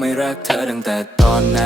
ไม่รักเธอตั้งแต่ตอนไหน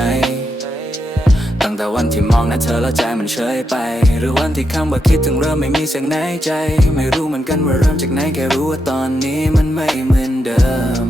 ตั้งแต่วันที่มองหน้าเธอแล้วใจมันเฉยไป หรือวันที่คำว่าคิดถึงเริ่มไม่มีเสียงในใจ ไม่รู้เหมือนกันว่าเริ่มจากไหนแค่รู้ว่าตอนนี้มันไม่เหมือนเดิม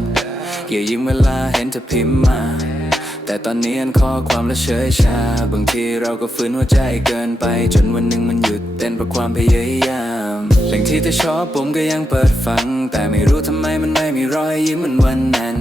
เกี่ยวยิ้มเวลาเห็นเธอพิมพ์มาแต่ตอนนี้อันข้อความและเฉยชา บางทีเราก็ฝืนหัวใจเกินไป จนวันหนึ่งมันหยุดเต้นเพราะความพยายามเพลงที่เธอชอบผมก็ยังเปิดฟัง แต่ไม่รู้ทำไมมันไม่มีรอยยิ้มเหมือนวันนั้น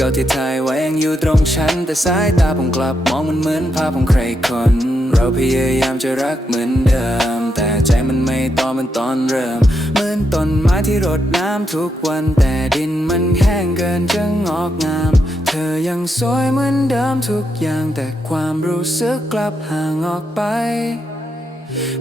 เก่าที่ถ่ายไว้ยังอยู่ตรงฉัน แต่สายตาผมกลับมองมันเหมือนภาพของใครคน เราพยายามจะรักเหมือนเดิม แต่ใจมันไม่ต่อเหมันตอนเริ่ม เหมือนต้นไม้ที่รดน้ำทุกวัน แต่ดินมันแห้งเกินจะงอกงาม เธอยังสวยเหมือนเดิมทุกอย่าง แต่ความรู้สึกกลับห่างออกไป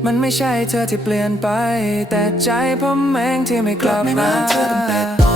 มันไม่ใช่เธอที่เปลี่ยนไป แต่ใจผมเองที่ไม่กลับมาเธอตั้งแต่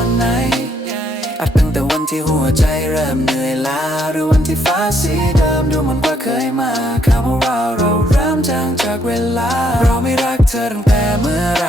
มเหนื่อยล้าหรือวันที่ฟ้าสีเดิมดูเหมือนว่าเคยมาคำว่าเราเราเริ่มจางจากเวลา เราไม่รักเธอตั้งแต่เมื่อไร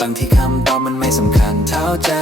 บางทีคำตอบมันไม่สำคัญเท่าใจ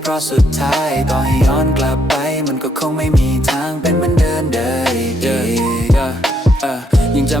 เพราะสุดท้ายต่อให้ย้อนกลับไป มันก็คงไม่มีทางเป็นเหมือนเดิมเดิม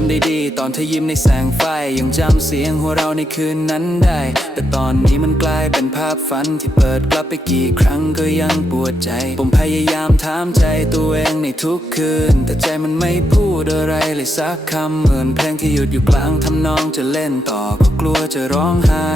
ำได้ดี ตอนเธอยิ้มในแสงไฟ ยังจำเสียงหัวเราในคืนนั้นได้ แต่ตอนนี้มันกลายเป็นภาพฝันที่เปิดกลับไปกี่ครั้งก็ยังปวดใจ ผมพยายามถามใจตัวเองในทุกคืน แต่ใจมันไม่พูดอะไรเลยสักคำเหมือนเพลงที่หยุดอยู่กลางทำนองจะเล่นต่อก็กลัวจะร้องไห้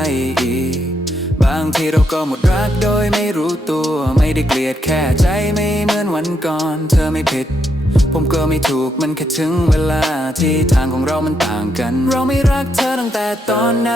อีกบางทีเราก็หมดรักโดยไม่รู้ตัว ไม่ได้เกลียดแค่ใจไม่เหมือนวันก่อน เธอไม่ผิด ผมก็ไม่ถูกมันแค่ถึงเวลาที่ทางของเรามันต่างกัน เราไม่รักเธอตั้งแต่ตอนไหน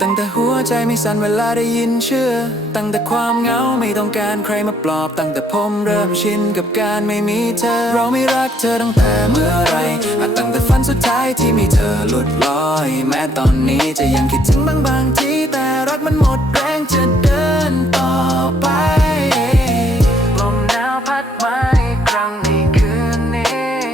ตั้งแต่หัวใจไม่สั่นเวลาได้ยินเชื่อ ตั้งแต่ความเหงาไม่ต้องการใครมาปลอบ ตั้งแต่ผมเริ่มชินกับการไม่มีเธอ เราไม่รักเธอตั้งแต่เมื่อไหรอาจตั้งแต่ฝันสุดท้ายที่มีเธอหลุดลอย แม้ตอนนี้จะยังคิดถึงบางบางๆ